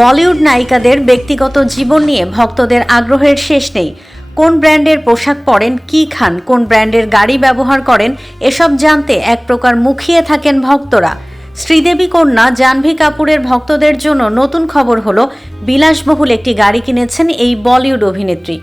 বলিউড নায়িকাদের ব্যক্তিগত জীবন নিয়ে ভক্তদের আগ্রহের শেষ নেই। কোন ব্র্যান্ডের পোশাক পরেন, কি খান, কোন ব্র্যান্ডের গাড়ি ব্যবহার করেন, এসব জানতে এক প্রকার মুখিয়ে থাকেন ভক্তরা। শ্রীদেবী কন্যা জাহ্নবী কাপুরের ভক্তদের জন্য নতুন খবর হলো, বিলাসবহুল একটি গাড়ি কিনেছেন এই বলিউড অভিনেত্রী।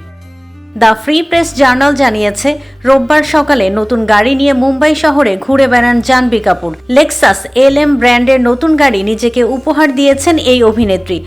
দ্য ফ্রি প্রেস জার্নাল জানিয়েছে, রোববার সকালে নতুন গাড়ি নিয়ে মুম্বাই শহরে ঘুরে বেড়ান জানবি কাপুর। লেক্সাস এল এম ব্র্যান্ডের নতুন গাড়ি নিজেকে উপহার দিয়েছেন এই অভিনেত্রী।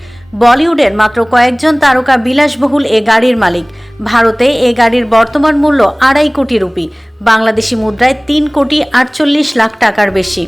বলিউডের মাত্র কয়েকজন তারকা বিলাসবহুল এ গাড়ির মালিক। ভারতে এ গাড়ির বর্তমান মূল্য আড়াই কোটি রুপি। বাংলাদেশি মুদ্রায় তিন কোটি আটচল্লিশ লাখ টাকার বেশি।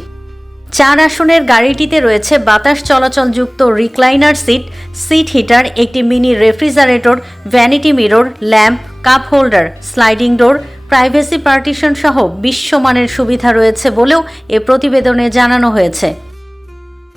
চার আসনের গাড়িটিতে রয়েছে বাতাস চলাচলযুক্ত রিক্লাইনার সিট সিট হিটার, একটি mini refrigerator vanity mirror lamp cup holder sliding door privacy partition সহ বিশ্বমানের সুবিধা রয়েছে বলেও এ প্রতিবেদনে জানানো হয়েছে।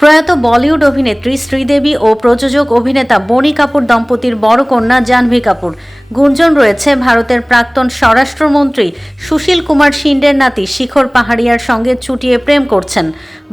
প্রয়াত বলিউড অভিনেত্রী শ্রীদেবী ও প্রযোজক অভিনেতা বনি কাপুর, দম্পতির বড় কন্যা জাহ্নবী কাপুর। গুঞ্জন রয়েছে ভারতের প্রাক্তন স্বরাষ্ট্রমন্ত্রী সুশীল কুমার শিন্ডের নাতি শিখর পাহাড়িয়ার সঙ্গে ছুটিয়ে প্রেম করছেন।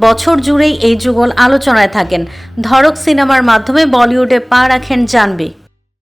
বছর জুড়েই এই যুগল আলোচনায় থাকেন। ধরক সিনেমার মাধ্যমে বলিউডে পা রাখেন জাহ্নবী।